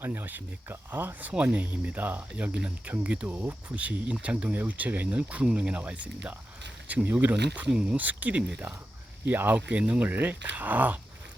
안녕하십니까. 송한영입니다. 여기는 경기도 구리시 인창동에 위치가 있는 구릉릉에 나와 있습니다. 지금 여기는 구릉릉 숲길입니다. 이 아홉 개의 능을 다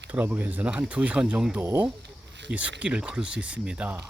돌아보기 위해서는 한 두 시간 정도 이 숲길을 걸을 수 있습니다.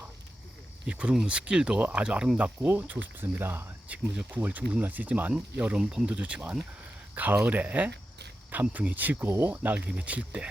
이 구릉릉 숲길도 아주 아름답고 좋습니다. 지금 이제 9월 중순 날씨지만 여름 봄도 좋지만 가을에 단풍이 지고 낙엽이 질 때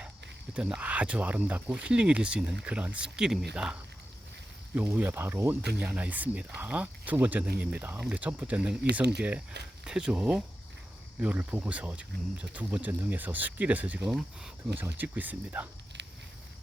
그때는 아주 아름답고 힐링이 될 수 있는 그런 숲길입니다. 요 위에 바로 능이 하나 있습니다. 두 번째 능입니다. 우리 첫 번째 능 이성계 태조 요를 보고서 지금 저 두 번째 능에서 숲길에서 지금 동영상을 찍고 있습니다.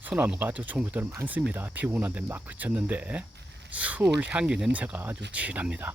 소나무가 아주 좋은 것들 많습니다. 난데 막 그쳤는데 술 향기 냄새가 아주 진합니다.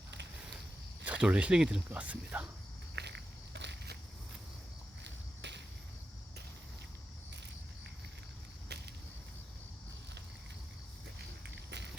저절로 힐링이 되는 것 같습니다.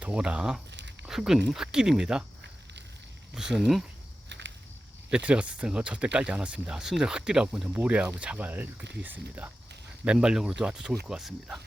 더구나 흙은 흙길입니다. 무슨 매트리가 같은 거 절대 깔지 않았습니다. 순전 흙길하고 모래하고 자갈 이렇게 되어 있습니다. 맨발력으로도 아주 좋을 것 같습니다.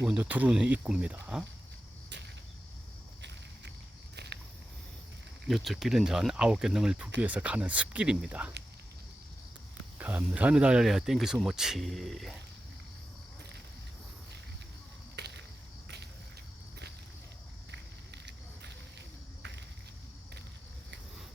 이제 들어오는 입구입니다. 이쪽 길은 전 아홉 개 능을 위해서 가는 숲길입니다. 감사합니다. 땡큐 소모치.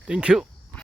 Thank you.